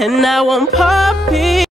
and I won't pop it.